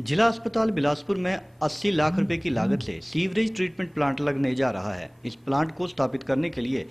जिला अस्पताल बिलासपुर में 80 लाख रुपए की लागत से सीवरेज ट्रीटमेंट प्लांट लगने जा रहा है। इस प्लांट को स्थापित करने के लिए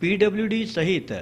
पीडब्ल्यूडी सहित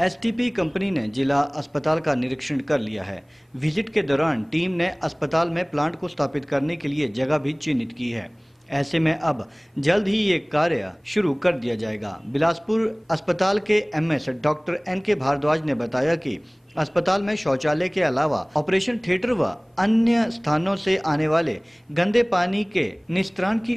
एसटीपी कंपनी ने जिला अस्पताल का निरीक्षण कर लिया है। विज़िट के दौरान टीम ने अस्पताल में प्लांट को स्थापित करने के लिए जगह भी चिन्हित की है। ऐसे में अब जल्द ही ये कार्य शुरू कर दिया जाएगा। बिलासपुर अस्पताल के एमएस डॉक्टर एन के भारद्वाज ने बताया कि अस्पताल में शौचालय के अलावा ऑपरेशन थिएटर व अन्य स्थानों से आने वाले गंदे पानी के निस्तारण की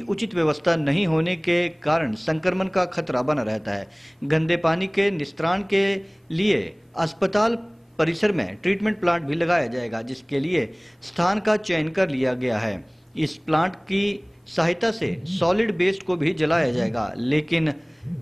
उचित व्यवस्था नहीं होने के कारण संक्रमण का खतरा बना रहता है। गंदे पानी के निस्तारण के लिए अस्पताल परिसर में ट्रीटमेंट प्लांट भी लगाया जाएगा, जिसके लिए स्थान का चयन कर लिया गया है। इस प्लांट की सहायता से सॉलिड वेस्ट को भी जलाया जाएगा, लेकिन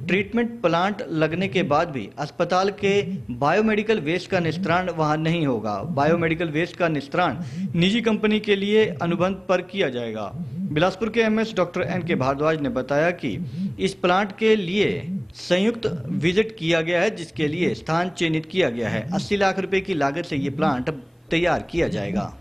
ट्रीटमेंट प्लांट लगने के बाद भी अस्पताल के बायोमेडिकल वेस्ट का निस्तारण वहाँ नहीं होगा। बायोमेडिकल वेस्ट का निस्तारण निजी कंपनी के लिए अनुबंध पर किया जाएगा। बिलासपुर के एमएस डॉक्टर एन के भारद्वाज ने बताया कि इस प्लांट के लिए संयुक्त विज़िट किया गया है, जिसके लिए स्थान चिन्हित किया गया है। 80 लाख रुपए की लागत से ये प्लांट तैयार किया जाएगा।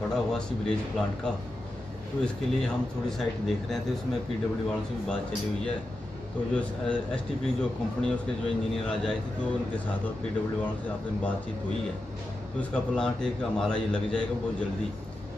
पड़ा हुआ सीवरेज प्लांट का तो इसके लिए हम थोड़ी साइट देख रहे थे उसमें पीडब्ल्यू वालों से भी बात चली हुई है। तो जो एस टी जो कंपनी है उसके जो इंजीनियर आज आए थे तो उनके साथ और पी डब्ल्यू वालों से आपसे बातचीत हुई है। तो इसका प्लांट एक हमारा ये लग जाएगा बहुत जल्दी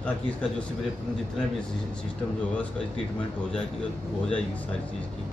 ताकि इसका जो सीवरेज जितना भी सिस्टम जो होगा उसका ट्रीटमेंट हो जाएगी हो जाएगी सारी चीज़ की।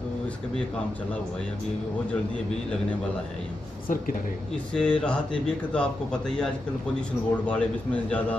तो इसका भी ये काम चला हुआ है अभी बहुत जल्दी अभी लगने वाला है ये। सर क्या रहेगा? इससे राहत ये भी है कि तो आपको पता ही है आजकल पोल्यूशन बोर्ड वाले भी इसमें ज़्यादा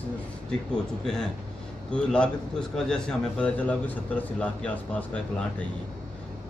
स्ट्रिक्ट हो चुके हैं। तो लागत तो इसका जैसे हमें पता चला कि सत्तर अस्सी लाख के आसपास का एक प्लांट है ये।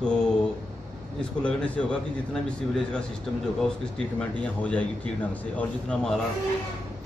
तो इसको लगने से होगा कि जितना भी सीवरेज का सिस्टम जो होगा उसकी ट्रीटमेंट यहाँ हो जाएगी ठीक ढंग से। और जितना हमारा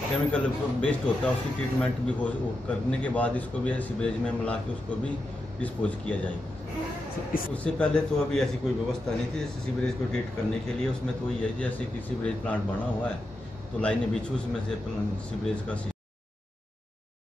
केमिकल वेस्ट होता है उसकी ट्रीटमेंट भी हो करने के बाद इसको भी सीवरेज में मिला के उसको भी डिस्पोज किया जाएगा उससे पहले तो अभी ऐसी कोई व्यवस्था नहीं थी जैसे सीवरेज को ट्रीट करने के लिए। उसमें तो ये है जैसे कि सीवरेज प्लांट बना हुआ है तो लाइनें बिछू उसमें से सीवरेज का